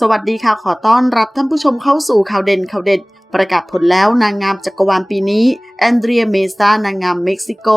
สวัสดีค่ะขอต้อนรับท่านผู้ชมเข้าสู่ข่าวเด่นข่าวเด็ด ประกาศผลแล้วนางงามจักรวาลปีนี้ แอนเดรียเมซานางงามเม็กซิโก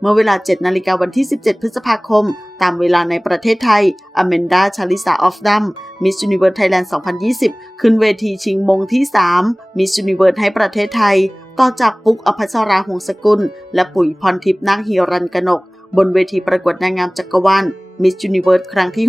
เมื่อเวลา 7 นาฬิกาวันที่ 17 พฤษภาคม ตามเวลาในประเทศไทยอเมนดาชาลิสาออฟดัมมิส s u นิเวิร์สไทยแลนด์ 2020 ขึ้นเวทีชิงมงที่ 3 มิส s u นิเวิร์สให้ประเทศไทย ต่อจากปุ๊กอภัสราหงสกุล และปุ๋ยพรทิพย์นาคฮิรันกนก บนเวทีประกวดนางงามจักรวาล มิส s u นิเวิร์สครั้งที่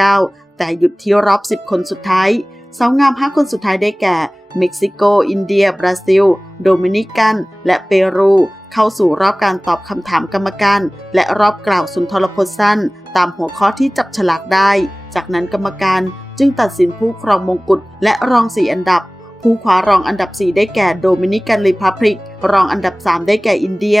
69 แต่หยุดที่รอบ 10 คนสุดท้าย สาวงาม 5 คนสุดท้ายได้แก่ เม็กซิโก อินเดีย บราซิล โดมินิกัน และเปรู เข้าสู่รอบการตอบคำถามกรรมการ และรอบกล่าวสุนทรพจน์สั้น ตามหัวข้อที่จับฉลากได้ จากนั้นกรรมการจึงตัดสินผู้ครองมงกุฎและรอง4อันดับ ผู้คว้ารองอันดับ 4 ได้แก่โดมินิกันริพับลิก รองอันดับ 3 ได้แก่อินเดีย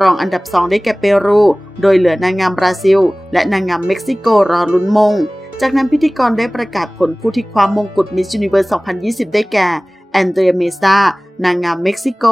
รองอันดับ 2 ได้แก่เปรู โดยเหลือนางงามบราซิล และนางงามเม็กซิโกรอลุ้นมง จากนั้นพิธีกรได้ประกาศผลผู้ที่คว้ามงกุฎมิส s u นิเวิร์ส 2020 ได้แก่แอนเดรียเมซานางงามเม็กซิโก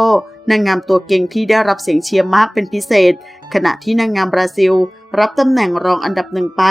นางงามตัวเก่งที่ได้รับเสียงเชียร์มากเป็นพิเศษ ขณะที่นางงามบราซิล รับตำแหน่งรองอันดับหนึ่งไป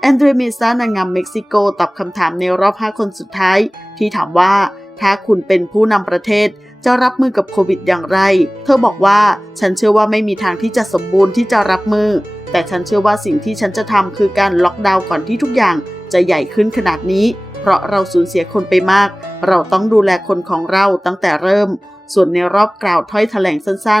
แอนเดรียเมซานางงามเม็กซิโกตอบคำถามในรอบ 5 คนสุดท้าย ที่ถามว่า ถ้าคุณเป็นผู้นำประเทศจะรับมือกับโควิดอย่างไร เธอบอกว่าฉันเชื่อว่าไม่มีทางที่จะสมบูรณ์ที่จะรับมือ แต่ฉันเชื่อว่าสิ่งที่ฉันจะทำคือการล็อกดาวน์ก่อนที่ทุกอย่างจะใหญ่ขึ้นขนาดนี้ เพราะเราสูญเสียคนไปมาก เราต้องดูแลคนของเราตั้งแต่เริ่ม ส่วนในรอบกล่าวถ้อยแถลงสั้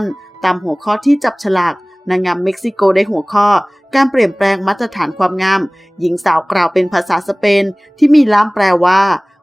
นๆ ตามหัวข้อที่จับฉลากนางงามเม็กซิโกได้หัวข้อ การเปลี่ยนแปลงมาตรฐานความงาม หญิงสาวกล่าวเป็นภาษาสเปนที่มีล่ามแปลว่า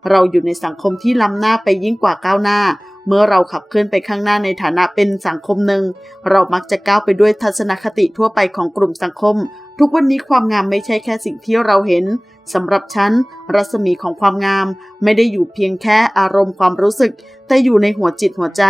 เราอยู่ในสังคมที่ล้ำหน้าไปยิ่งกว่าก้าวหน้า เมื่อเราขับเคลื่อนไปข้างหน้าในฐานะเป็นสังคมหนึ่ง เรามักจะก้าวไปด้วยทัศนคติทั่วไปของกลุ่มสังคม ทุกวันนี้ความงามไม่ใช่แค่สิ่งที่เราเห็นสำหรับฉัน รัศมีของความงาม ไม่ได้อยู่เพียงแค่อารมณ์ความรู้สึก แต่อยู่ในหัวจิตหัวใจ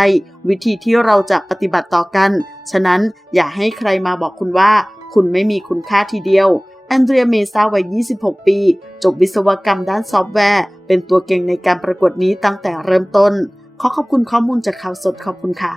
วิธีที่เราจะปฏิบัติต่อกัน ฉะนั้นอย่าให้ใครมาบอกคุณว่า คุณไม่มีคุณค่าทีเดียว อนเดรียเมซาวัย 26 ปี จบวิศวกรรมด้านซอฟต์แวร์ เป็นตัวเก่งในการประกวดนี้ตั้งแต่เริ่มต้น ขอขอบคุณข้อมูลจากข่าวสดขอบคุณค่ะ